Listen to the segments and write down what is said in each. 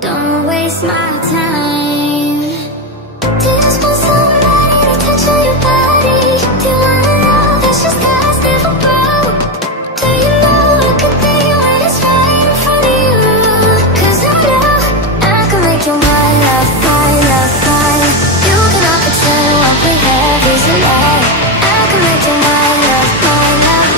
Don't waste my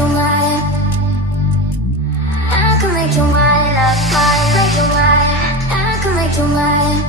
I can make you. I can make you mine. I can make you mine.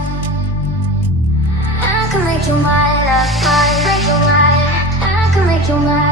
I can make you mine. I can make you mine. I can make you mine.